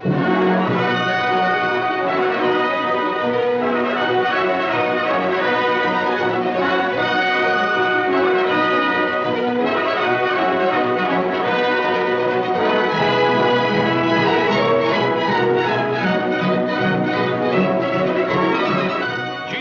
She's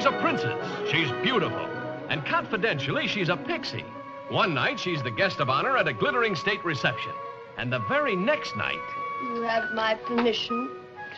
a princess. She's beautiful. And confidentially, she's a pixie. One night, she's the guest of honor at a glittering state reception. And the very next night, You have my permission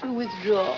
to withdraw.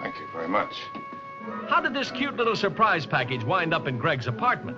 Thank you very much. how did this cute little surprise package wind up in Greg's apartment?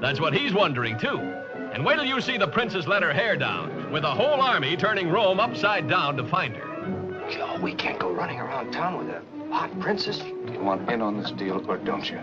That's what he's wondering, too. And wait till you see the princess let her hair down, with a whole army turning Rome upside down to find her. Joe, we can't go running around town with a hot princess. You want in on this deal or don't you?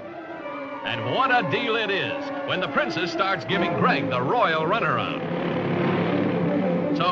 And what a deal it is when the princess starts giving Greg the royal runaround.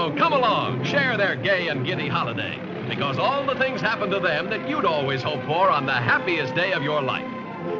So come along, share their gay and giddy holiday, because all the things happen to them that you'd always hope for on the happiest day of your life.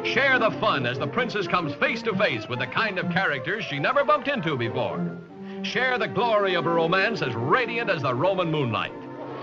Share the fun as the princess comes face to face with the kind of characters she never bumped into before. Share the glory of a romance as radiant as the Roman moonlight.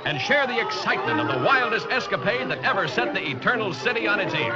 And share the excitement of the wildest escapade that ever set the eternal city on its ear.